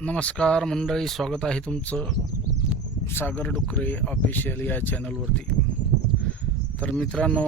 नमस्कार मंडळी स्वागत आहे तुमचं सागर डुकरे ऑफिशियल या चॅनलवरती तर मित्रांनो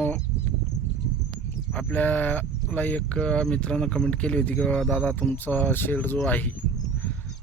आपल्याला एक मित्रानं कमेंट केली होती की दादा तुमचा शेड जो आहे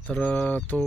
तर तो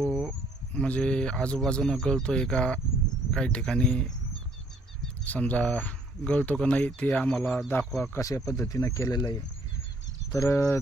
म्हणजे आजूबाजूनं गळतो आहे का काही ठिकाणी? समजा गळतो का नाही ते आम्हाला दाखवा कशा पद्धतीनं केलेलं आहे. तर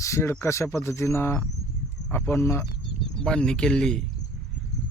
शेड कशा पद्धतीनं आपण बांधणी केली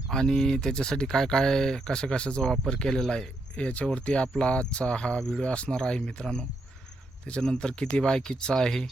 आणि त्याच्यासाठी काय काय कशा कशाचा वापर केलेला आहे याच्यावरती आपला आजचा हा व्हिडिओ असणार आहे मित्रांनो. त्याच्यानंतर किती बायकीचा आहे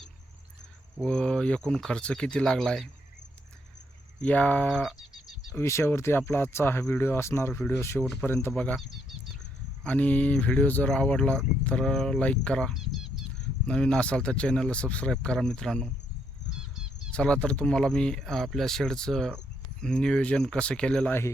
व एकूण खर्च किती लागला आहे या विषयावरती आपला आजचा हा व्हिडिओ असणार. व्हिडिओ शेवटपर्यंत बघा. आणि व्हिडिओ जर आवडला तर लाईक करा. नवीन असाल तर चॅनलला सबस्क्राईब करा मित्रांनो. चला तर तुम्हाला मी आपल्या शेडचं नियोजन कसं केलेलं आहे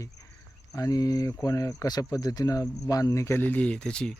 आणि कोण कशा पद्धतीनं बांधणी केलेली आहे त्याची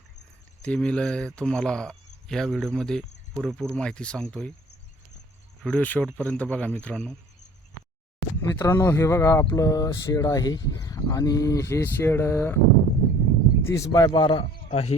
ते मी ल तुम्हाला ह्या व्हिडिओमध्ये पुरेपूर माहिती सांगतो आहे व्हिडिओ शेवटपर्यंत बघा मित्रांनो. मित्रांनो हे बघा आपलं शेड आहे आणि हे शेड तीस बाय बारा आहे.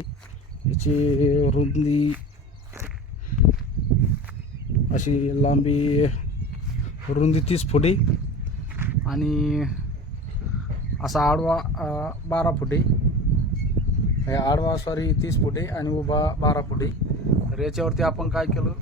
याची रुंदी अशी लांबी रुंदी तीस फुटे आणि असा आडवा बारा फुटे. हे आडवा सॉरी तीस फुटे आणि उभा बारा फुटे. तर याच्यावरती आपण काय केलं?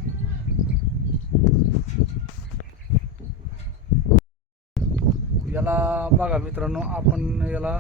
याला बघा मित्रांनो आपण याला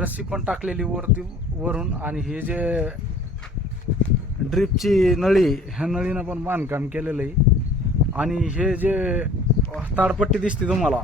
रस्सी पण टाकलेली वरती वरून आणि हे जे ड्रिपची नळी ह्या नळीनं पण बांधकाम केलेलं आहे. आणि हे जे ताडपट्टी दिसते तुम्हाला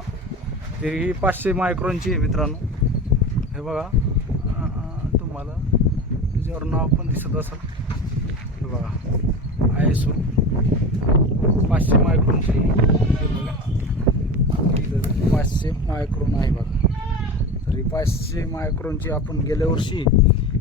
ते ही पाचशे मायक्रॉनची आहे मित्रांनो. हे बघा तुम्हाला त्याच्यावर नाव पण दिसत असेल. हे बघा आय एस ओ पाचशे मायक्रोनची बघा पाचशे मायक्रोन आहे बघा. तरी पाचशे मायक्रोनची आपण गेल्या वर्षी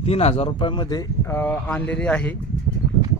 तीन हजार रुपयामध्ये आणलेली आहे.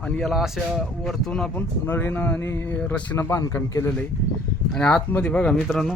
आणि याला अशा वरतून आपण नळीनं आणि रस्सीनं बांधकाम केलेलं आहे. आणि आतमध्ये बघा मित्रांनो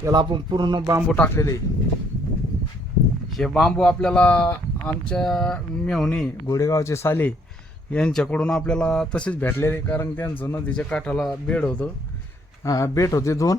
त्याला आपण पूर्ण बांबू टाकलेले आहे. हे बांबू आपल्याला आमच्या मेहुणी घोडेगावचे साले यांच्याकडून आपल्याला तसेच भेटलेले कारण त्यांचं नदीच्या काठाला बेड होतं. बेट होते दोन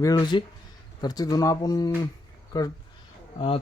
वेळूची. तर तिथून आपण कट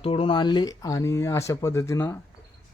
तोडून आणली आणि अशा पद्धतीनं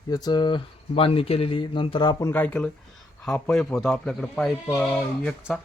याचं बांधणी केलेली. नंतर आपण काय केलं? हा पाईप होता आपल्याकडे पाईप एकचा.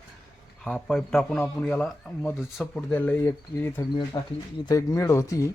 हा पाईप टाकून आपण याला मधून सपोर्ट द्यायला एक इथं मेड टाकली. इथं एक मेड होती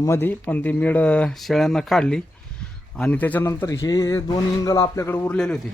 मध्ये पण ती मेड शेळ्यांना काढली. आणि त्याच्यानंतर हे दोन इंगल आपल्याकडे उरलेले होते.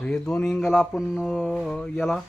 हे दोन इंगल आपण याला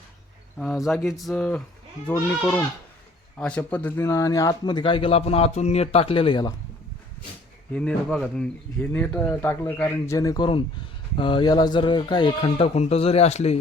जागीच जोडणी करून अशा पद्धतीनं आणि आतमध्ये काय केलं? आपण आतून नेट टाकलेलं याला. हे नेट बघा तुम्ही. हे नेट टाकलं कारण जेणेकरून याला जर काय खंट खुंट जरी असले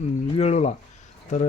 वेळूला तर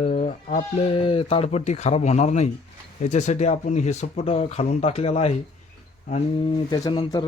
आपले ताडपट्टी खराब होणार नाही. याच्यासाठी आपण हे सपोर्ट खालून टाकलेला आहे. आणि त्याच्यानंतर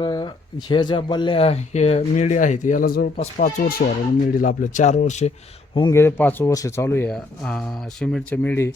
ह्या ज्या बल्ल्या हे मेडी आहेत याला जवळपास पाच वर्ष व्हायला मेडीला आपल्या चार वर्षे होऊन गेले पाच वर्ष चालू आहे सिमेंटच्या मेडी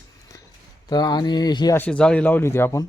तर आणि ही अशी जाळी लावली होती आपण.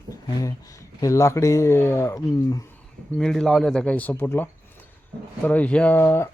हे लाकडी मेडी लावल्या होत्या काही सपोर्टला तर ह्या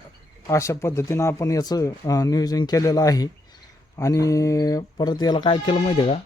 अशा पद्धतीनं आपण याचं नियोजन केलेलं आहे. आणि परत याला काय केलं माहिती आहे का?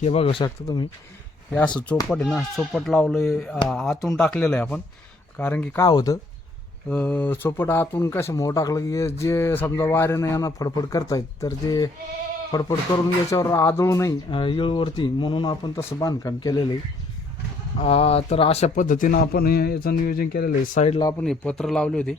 हे बघू शकता तुम्ही. हे असं चोपट आहे ना चोपट लावलं आहे आतून टाकलेलं आहे आपण. कारण की काय होतं? चोपट आतून कसं टाकलं की जे समजा वाऱ्यानं यांना फडफड करतायत तर ते फडफड करून याच्यावर आदळू नाही येळवरती म्हणून आपण तसं बांधकाम केलेलं आहे. तर अशा पद्धतीनं आपण हे याचं नियोजन केलेलं आहे. साईडला आपण हे पत्र लावले होते.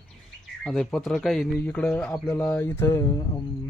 आता हे पत्र काही नाही इकडं आपल्याला इथं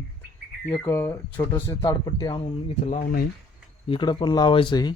एक छोटंसं ताडपट्टी आणून इथं लावणं आहे. इकडं पण लावायचं आहे.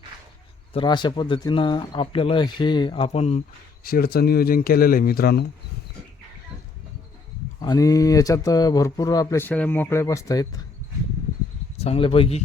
तर अशा पद्धतीनं आपल्याला हे आपण शेडचं नियोजन केलेलं आहे मित्रांनो. आणि याच्यात भरपूर आपल्या शेळ्या मोकळ्या बसत आहेत चांगल्यापैकी.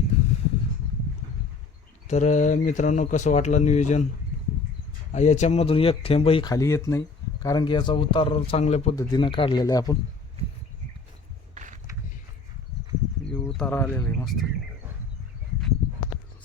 तर मित्रांनो कसं वाटलं नियोजन? याच्यामधून एक थेंबही खाली येत नाही. कारण की याचा उतार चांगल्या पद्धतीनं काढलेला आहे आपण. हे उतार आलेला आहे मस्त.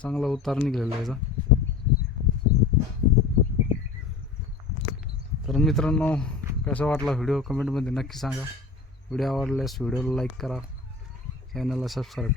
चांगला उतार निघलेला आहे याचा. तर मित्रांनो कसा वाटला व्हिडिओ? कमेंटमध्ये नक्की सांगा. व्हिडिओ आवडल्यास व्हिडिओला लाईक करा. चॅनलला सबस्क्राईब करा.